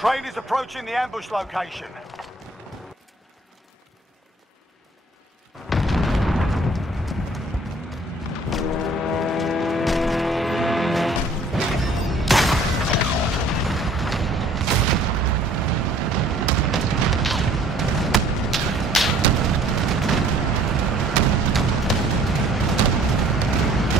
Train is approaching the ambush location.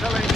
Time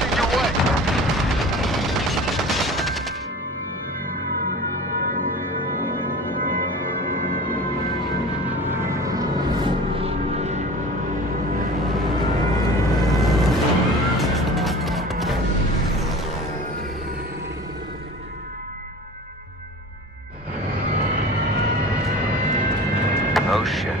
Oh shit.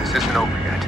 This isn't over yet.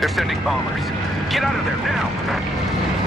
They're sending bombers. Get out of there now!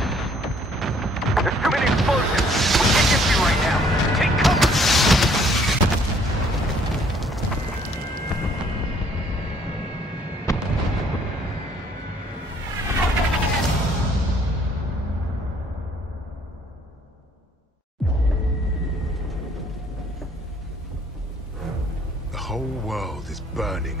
Whole world is burning.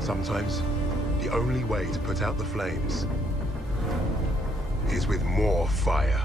Sometimes, the only way to put out the flames is with more fire.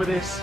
Mature for this.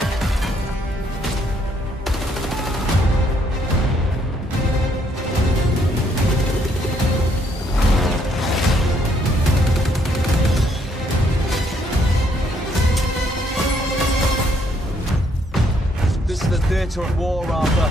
This is the theatre of war, Arthur.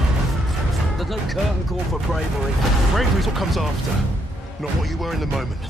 There's no curtain call for bravery. Bravery's what comes after, not what you were in the moment.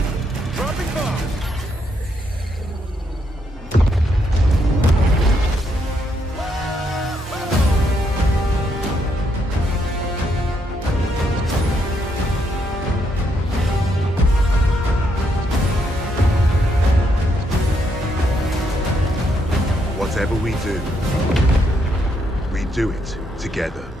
Do it together.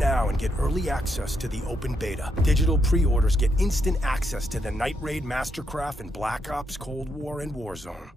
Now and get early access to the open beta. Digital pre-orders get instant access to the Night Raid Mastercraft and Black Ops Cold War and Warzone.